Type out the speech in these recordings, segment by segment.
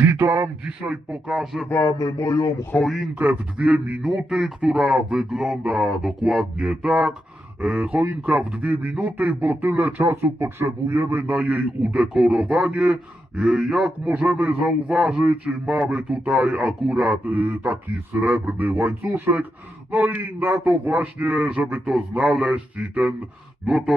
Witam, dzisiaj pokażę wam moją choinkę w dwie minuty, która wygląda dokładnie tak. E, Choinka w dwie minuty, bo tyle czasu potrzebujemy na jej udekorowanie. E, Jak możemy zauważyć, mamy tutaj akurat e, taki srebrny łańcuszek. No i na to właśnie, żeby to znaleźć i ten, no to,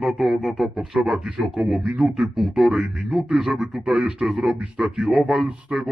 no to, no to potrzeba gdzieś około minuty, półtorej minuty, żeby tutaj jeszcze zrobić taki owal z tego.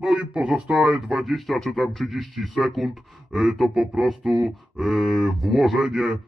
No i pozostałe 20 czy tam 30 sekund to po prostu włożenie e,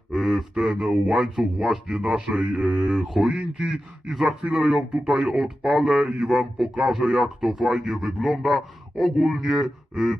w ten łańcuch właśnie naszej e, choinki i za chwilę ją tutaj odpalę i wam pokażę jak to fajnie wygląda. Ogólnie e,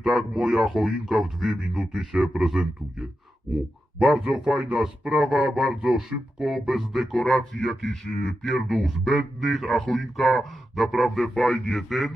tak moja choinka w dwie minuty się prezentuje. O. Bardzo fajna sprawa, bardzo szybko, bez dekoracji jakichś pierdół zbędnych, a choinka naprawdę fajnie ten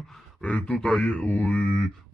tutaj e,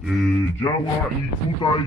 e, działa i tutaj,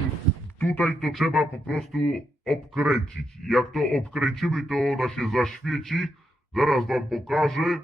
tutaj to trzeba po prostu obkręcić. Jak to obkręcimy, to ona się zaświeci. Zaraz wam pokażę.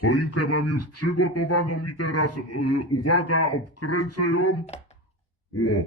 Choinkę mam już przygotowaną i teraz e, uwaga, obkręcę ją. O.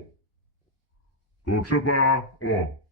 To trzeba, o.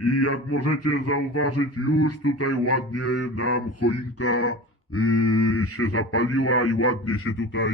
I jak możecie zauważyć, już tutaj ładnie nam choinka y, się zapaliła i ładnie się tutaj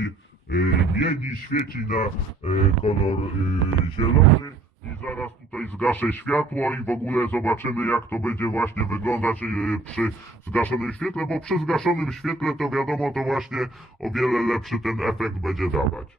mieni, świeci na y, kolor y, zielony. I zaraz tutaj zgaszę światło i w ogóle zobaczymy jak to będzie właśnie wyglądać przy zgaszonym świetle, bo przy zgaszonym świetle to wiadomo to właśnie o wiele lepszy ten efekt będzie dawać.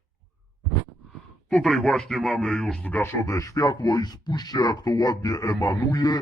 Tutaj właśnie mamy już zgaszone światło i spójrzcie jak to ładnie emanuje.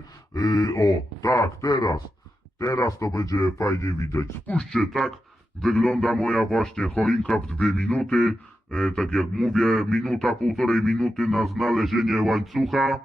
O, tak, teraz. Teraz to będzie fajnie widać. Spójrzcie, tak wygląda moja właśnie choinka w dwie minuty. Yy, tak jak mówię, minuta, półtorej minuty na znalezienie łańcucha.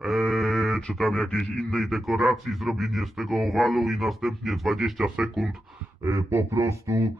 Yy, czy tam jakiejś innej dekoracji, zrobienie z tego owalu i następnie 20 sekund yy, po prostu,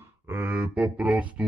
po prostu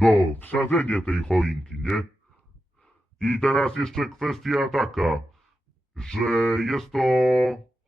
no, wsadzenie tej choinki, nie? I teraz jeszcze kwestia taka, że jest to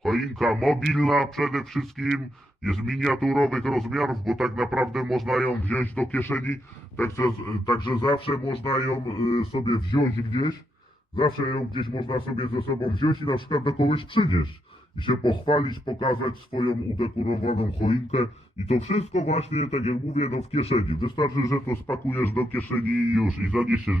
choinka mobilna przede wszystkim, jest miniaturowych rozmiarów, bo tak naprawdę można ją wziąć do kieszeni, także, także zawsze można ją y, sobie wziąć gdzieś, zawsze ją gdzieś można sobie ze sobą wziąć i na przykład do kogoś przynieść i się pochwalić, pokazać swoją udekorowaną choinkę i to wszystko właśnie, tak jak mówię, no w kieszeni. Wystarczy, że to spakujesz do kieszeni i już i zaniesiesz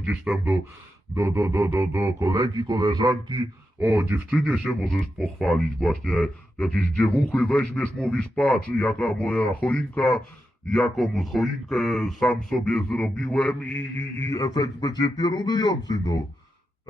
gdzieś tam do, do, do, do, do, do kolegi, koleżanki. O, dziewczynie się możesz pochwalić właśnie. Jakieś dziewuchy weźmiesz, mówisz, patrz, jaka moja choinka, jaką choinkę sam sobie zrobiłem i, i, i efekt będzie piorunujący, no.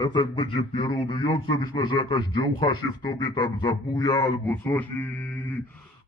Efekt będzie piorunujący, myślę, że jakaś dziołcha się w tobie tam zabuja albo coś i...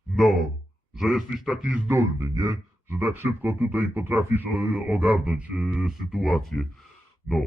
No, że jesteś taki zdolny, nie? Że tak szybko tutaj potrafisz ogarnąć e, sytuację. No.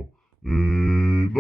Yy,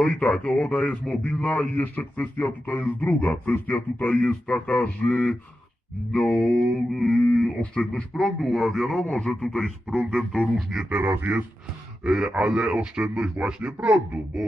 no i tak, ona jest mobilna i jeszcze kwestia tutaj jest druga. Kwestia tutaj jest taka, że no yy, oszczędność prądu, a wiadomo, że tutaj z prądem to różnie teraz jest, yy, ale oszczędność właśnie prądu, bo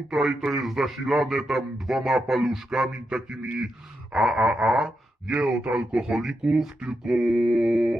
tutaj to jest zasilane tam dwoma paluszkami takimi AAA, nie od alkoholików, tylko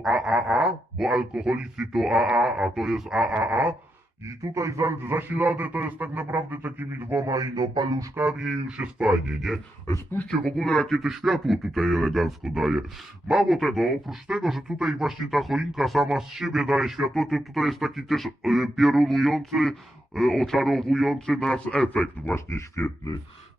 AAA, bo alkoholicy to AA, a to jest AAA. I tutaj za, zasilane to jest tak naprawdę takimi dwoma ino paluszkami i już jest fajnie, nie? Spójrzcie w ogóle jakie to światło tutaj elegancko daje. Mało tego, oprócz tego, że tutaj właśnie ta choinka sama z siebie daje światło, to tutaj jest taki też piorunujący, e, oczarowujący nas efekt właśnie świetny.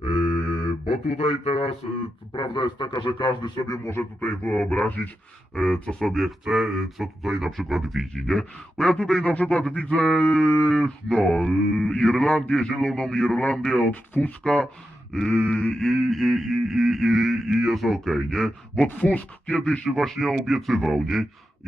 Yy, bo tutaj teraz yy, prawda jest taka, że każdy sobie może tutaj wyobrazić, co sobie chce, co tutaj na przykład widzi, nie? Bo ja tutaj na przykład widzę, no, Irlandię, Zieloną Irlandię od Tfuska, yy, i, i, i, i, i, i jest okej, nie? Bo Tfusk kiedyś właśnie obiecywał, nie?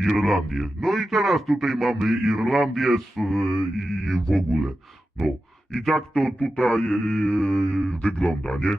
Irlandię. No i teraz tutaj mamy Irlandię z, yy, i w ogóle, no. I tak to tutaj yy, wygląda, nie?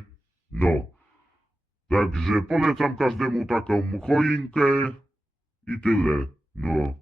No. Także polecam każdemu taką choinkę i tyle. No.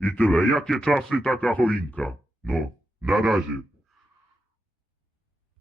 I tyle. Jakie czasy taka choinka? No. Na razie.